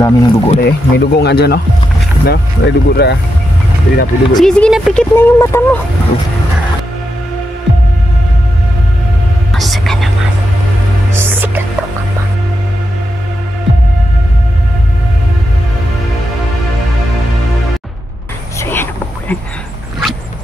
Dami ng dugo na eh. May dugo nga dyan, no? No? May dugo dugo. Sige, sige, napikit na yung mata mo.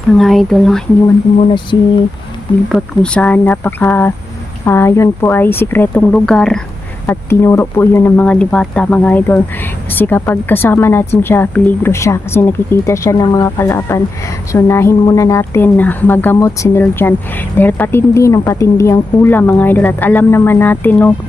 Mga idol, iniwan ko muna si Bilbot kung saan napaka ah, yun po ay sikretong lugar at tinuro po yun ng mga dibata mga idol. Kasi kapag kasama natin siya peligro siya kasi nakikita siya ng mga kalaban. So nahin muna natin na magamot si Niljan dahil patindi ng patindi ang kulam mga idol. At alam naman natin no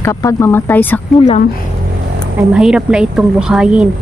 kapag mamatay sa kulam ay mahirap na itong buhayin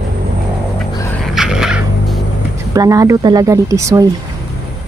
planado talaga ni Tisoy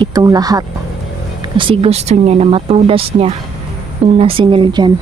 itong lahat. Kasi gusto niya na matudas niya una si Niljan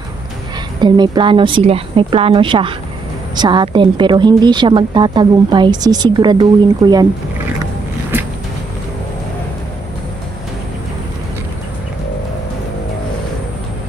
dahil may plano sila, may plano siya sa atin. Pero hindi siya magtatagumpay. Sisiguraduhin ko yan.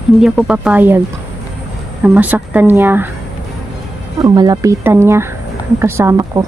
Hindi ako papayag na masaktan niya o malapitan niya ang kasama ko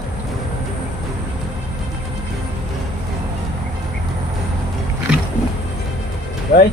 Bye.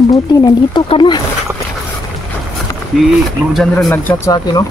buti nandito ka na Si Bro General nag-chat sa akin, no?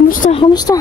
kumusta kumusta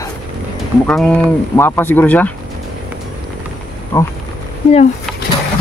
Mukhang mapa siguro siya. Oh, hello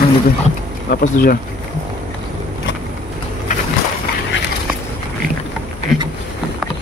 ano dito? Mapas to siya.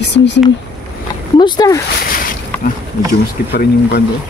sige sige kumusta Ah, medyo maskip pa rin yung kwento.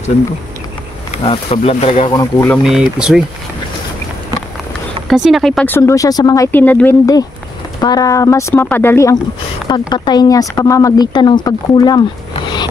Saan ko? At tablan talaga ako ng kulam ni Tisoy. Kasi nakipagsundo siya sa mga itim na duwende para mas mapadali ang pagpatay niya sa pamamagitan ng pagkulam.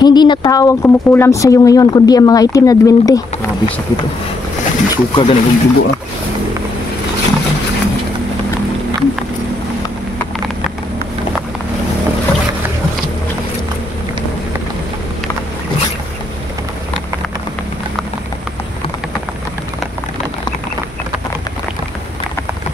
Hindi na tao ang kumukulam sa iyo ngayon, kundi ang mga itim na duwende. Grabe sakit oh. Suka ganun yung dugo ah.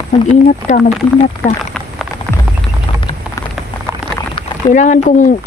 Mag-ingat ka, mag-ingat ka. Kailangan kong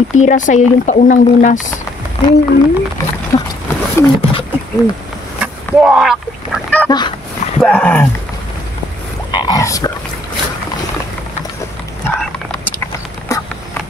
itira sa iyo yung paunang lunas.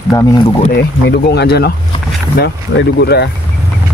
Dami ng dugo eh. May dugo nga dyan oh. No? May dugo na.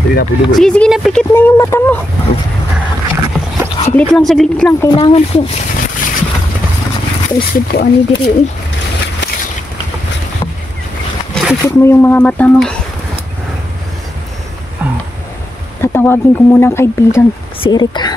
Hindi na po dugo. Sige, sige, napikit na yung mata mo. Saglit lang, saglit lang. Kailangan ko. Prested ko ani diri eh. Ikot mo yung mga mata mo. Tatawagin ko muna ang kaibigan si Erika.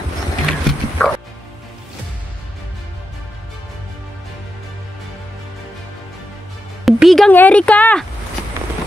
Kaibigang Erika!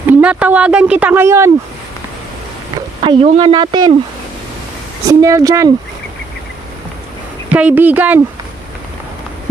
Inatawagan kita ngayon. Ayungan natin. Si Neljan. Kaibigan.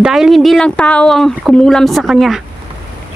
Dahil hindi lang tao ang kumulam sa kanya.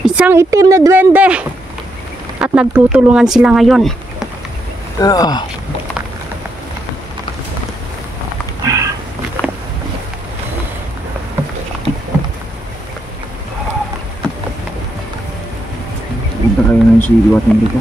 Isang itim na duwende. At nagtutulungan sila ngayon. Ah. Punta kayo ng si Diwat Enrica.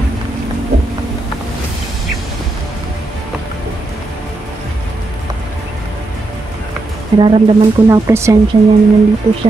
Nararamdaman ko na ang presensya niya na nandito siya.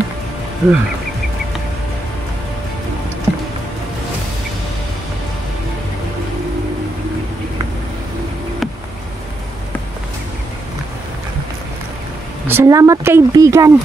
Salamat kaibigan.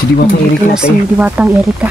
Si Diwat Ito Enrica na si tayo. Diwatang Erika.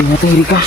Diwat Enrica.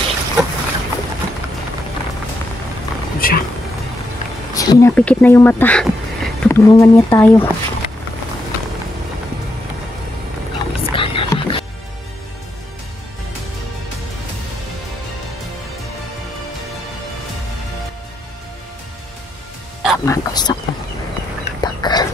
Ano siya? Sige na, pikit na yung mata. Tutulungan niya tayo. Tama ko sa pag...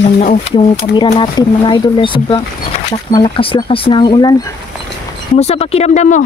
Lang na off yung kamera natin mga idol eh, sobrang lak malakas-lakas na ang ulan. Kumusta pakiramdam mo?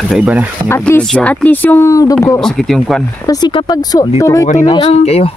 Kakaiba na. At least, at least yung dugo. Masakit yung kwan. Kasi kapag tuloy-tuloy ang Kayo.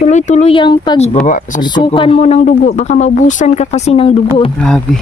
tuloy-tuloy ang pag Sa baba, sa likod ko. sukan mo ng dugo, baka maubusan ka kasi ng dugo. Grabe.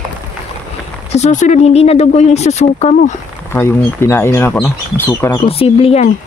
Sa susunod, hindi na dugo yung isusuka mo. Kaya yung kinain na ako, no? Nasukan ako. Posible yan.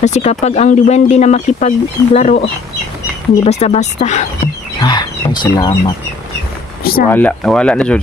Kasi kapag ang diwende na makipaglaro, hindi basta-basta. Ah, ay, salamat. Sa, Wala. Wala na, Jod.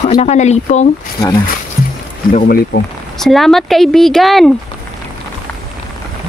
wala ka nalipong. Wala na. Hindi ako malipong. Salamat kaibigan!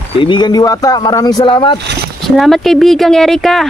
Kaibigan Diwata, maraming salamat. Salamat kaibigang Erika!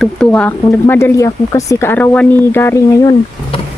Tugtuwa ako. Nagmadali ako kasi kaarawan ni Gary ngayon.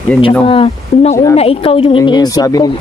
Yan, yun, no? Tsaka, unang-una ikaw yung iniisip sabi ko. ni,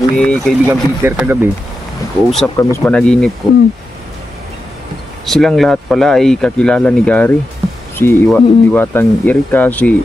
ni kaibigan Peter kagabi. Nag-uusap kami sa panaginip ko. Mm. Silang lahat pala ay kakilala ni Gary. Si Iwa, Mm-mm. Diwatang Erika, si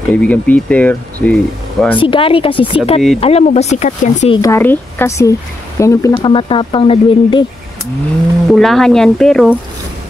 kaibigan Peter, si Juan. Si Gary kasi sikat. David. Alam mo ba sikat yan si Gary? Kasi yan yung pinakamatapang na duwende. Hmm, Pulahan yan pero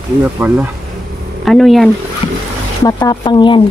Kaya pala. ano yan? Matapang yan.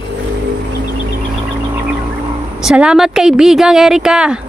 Salamat kaibigang Erika.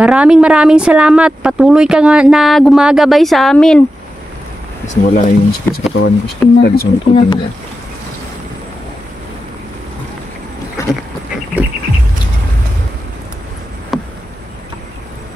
Maraming maraming salamat. Patuloy ka nga na gumagabay sa amin. Kasi wala na yung sakit sa katawan ko. Sakit sa ina- niya.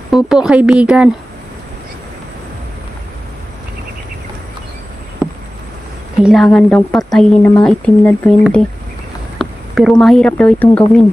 Opo kaibigan. Kailangan daw patayin ng mga itim na duwende. Pero mahirap daw itong gawin.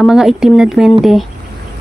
Ang mga itim na duwende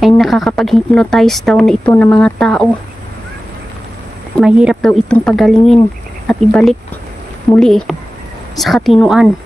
ay nakakapag-hypnotize daw na ito ng mga tao. Mahirap daw itong pagalingin at ibalik muli sa katinuan.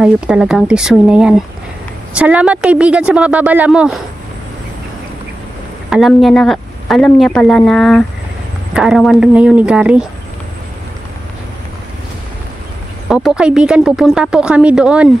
Hayop talaga ang tisoy na yan. Salamat kaibigan sa mga babala mo. Alam niya na alam niya pala na kaarawan ngayon ni Gary. Opo kaibigan, pupunta po kami doon.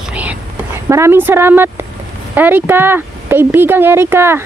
So, yan. Maraming salamat, Erika. Kaibigang Erika.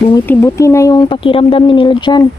Bumiti-buti na yung pakiramdam ni nila dyan.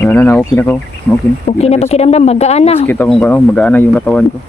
Wala na, na, okay na ko. Okay na. Okay na pakiramdam, magaan na. Sakit akong ano, magaan na yung katawan ko.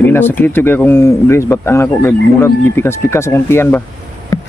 Hindi na sakit juga kung dress batang na ko kay mula gipikas-pikas akong tiyan ba.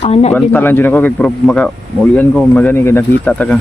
Ana, Banta lang dyan ako kay pero maka mulian ko magani kay nakita ta ka.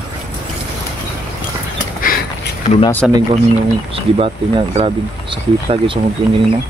Lunasan din ko yung gibati niya, grabe sakita gyud sa mga tingin na.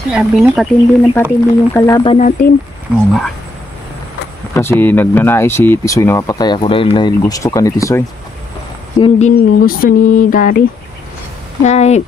Sabi no, patindi ng patindi yung kalaban natin. Oo nga. Kasi nagnanais si Tisoy na mapatay ako dahil dahil gusto ka ni Tisoy. Yun din gusto ni Gary. Ay,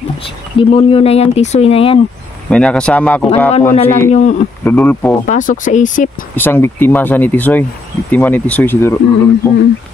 demonyo na yan, tisoy na yan. May nakasama ako Kung ano-ano kahapon na lang si yung Rodolfo, pasok sa isip. isang biktima sa ni Tisoy. Biktima ni Tisoy si Ro- Rodolfo. Mhm.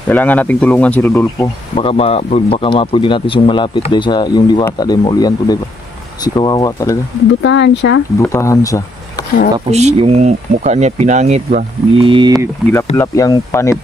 Kailangan nating tulungan si Rodolfo. Baka ma, baka ma pwede natin siyang malapit dahil sa yung diwata dahil maulian to dahil ba. Si kawawa talaga. Butahan siya. Butahan siya. Sa Tapos yung mukha niya pinangit ba. Gi, gilaplap yung panit.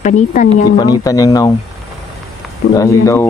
panitan niyang no? Ipanitan niyang naong. Dahil daw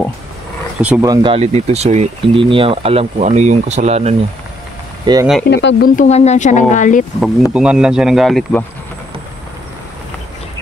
sa sobrang galit nito so hindi niya alam kung ano yung kasalanan niya. Kaya nga Pinapagbuntungan lang siya ng Oo. galit. Pagbuntungan lang siya ng galit ba?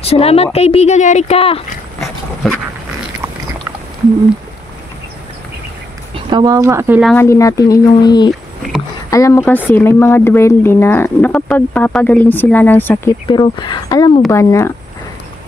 Salamat Kawawa. kaibigan Erika. Mm. Kawawa, kailangan din natin yung i- alam mo kasi may mga duwende na nakapagpapagaling sila ng sakit pero alam mo ba na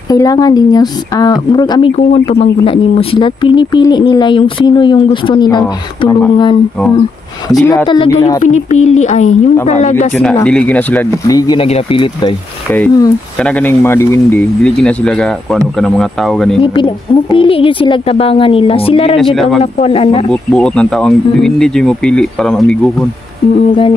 kailangan din niya uh, murag amiguhon pa mangguna nimo sila at pinipili nila yung sino yung gusto nilang tama. tulungan. Oo. Mm. Hindi sila lahat- talaga yung lahat. pinipili ay yung Tama, talaga gyud na sila. dili gyud na sila dili gyud na ginapilit day. Kay Hmm. kana ganing mga diwindi, dili gyud na sila ga kuano ka ng mga tao ganing. Ni pili, mupili yun sila tabangan nila. Oo, sila ra na gyud sila ang nakuan ana. Magbuot-buot ng tao ang diwindi jud mo pili para mamiguhon Mm, gani.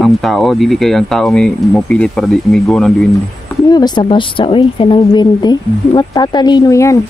ang tao, dili kay ang tao may mo pilit para di migo ng diwindi. Ano basta-basta oy, kanang duwende. Hmm. Matatalino yan.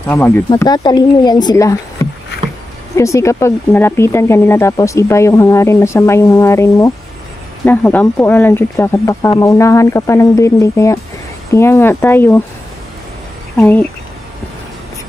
Tama gyud. Matatalino yan sila. Kasi kapag nalapitan ka nila tapos iba yung hangarin, masama yung hangarin mo, na magampo na lang jud ka kat baka maunahan ka pa ng duwende kaya kaya nga tayo ay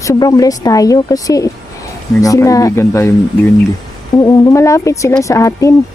sobrang blessed tayo kasi Sila- kaibigan tayong diwindi. oo, lumalapit sila sa atin.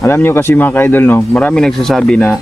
Alam nyo kasi mga ka-idol, no, marami nagsasabi na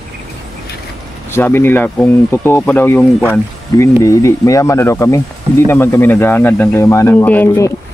sabi nila kung totoo pa daw yung kwan, diwindi, hindi, mayaman na daw kami. Hindi naman kami naghahangad ng kayamanan Hindi, mga ka-idol. hindi. no.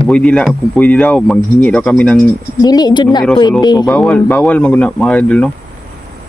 Pwede, la, kung pwede daw, manghingi daw kami ng Dili jud na sa pwede. loto. Bawal, Mm. bawal mga, mga idol, no?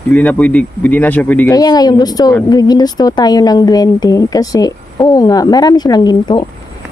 Hindi na pwede, pwede na siya pwede guys. Kaya nga yung gusto, ginusto tayo ng duwende kasi oo nga, marami silang ginto.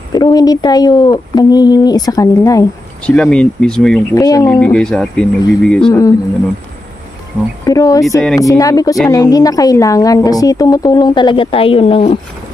Pero hindi tayo nanghihingi sa kanila eh. Sila mi- mismo yung kusa Kaya bibigay sa atin, magbibigay sa Mm. atin ng ganun. No? Pero si- sinabi ko sa kanila, hindi na kailangan Oo. kasi tumutulong talaga tayo ng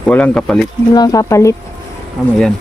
Walang kapalit. walang kapalit. Tama yan.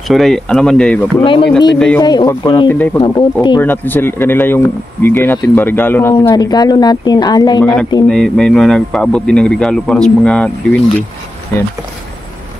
So day, ano man day, May papulanuhin natin day yung okay. natin day, pag Mabuti. offer natin sa kanila yung bigay natin ba, regalo natin Oo nga, regalo natin, alay May mga nag, natin. may, may mga nagpaabot din ng regalo para sa mga diwindi. Ayan.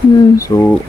Hmm. So,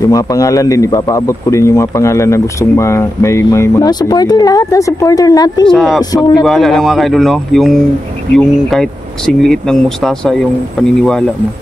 yung mga pangalan din, ipapaabot ko din yung mga pangalan na gustong ma, may, may mga Mga supporter lahat, na supporter natin. Sa na lang mga kaidol, no? Yung, yung kahit singliit ng mustasa yung paniniwala mo.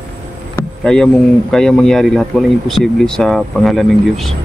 Kaya mong kaya mangyari lahat, walang imposible sa pangalan ng Diyos.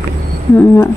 Oo nga.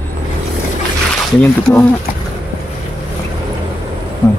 Yan yung totoo. Ah.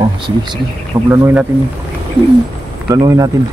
Oo, sige, sige. Paplanuhin natin yun. Planuhin natin.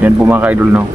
Yan po mga ka-idol, no?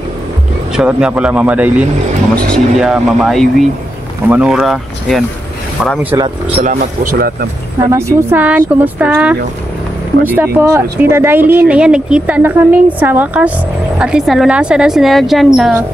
Shoutout nga pala Mama Dailin, Mama Cecilia, Mama Ivy, Mama Nora. Ayan. Maraming salat, salamat po sa lahat ng Mama Susan, kumusta? Pagiging po? Tita Dailin, ayan, nagkita na kami sa wakas. At least nalunasan na si Neljan na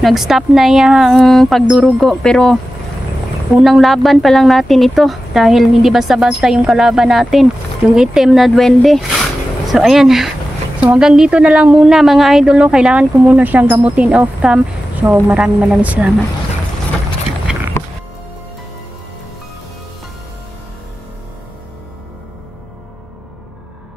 nag-stop na yung pagdurugo. Pero unang laban pa lang natin ito dahil hindi basta-basta yung kalaban natin. Yung itim na duwende. So, ayan. So, hanggang dito na lang muna mga idol. no. Kailangan ko muna siyang gamutin off cam. So, maraming maraming salamat.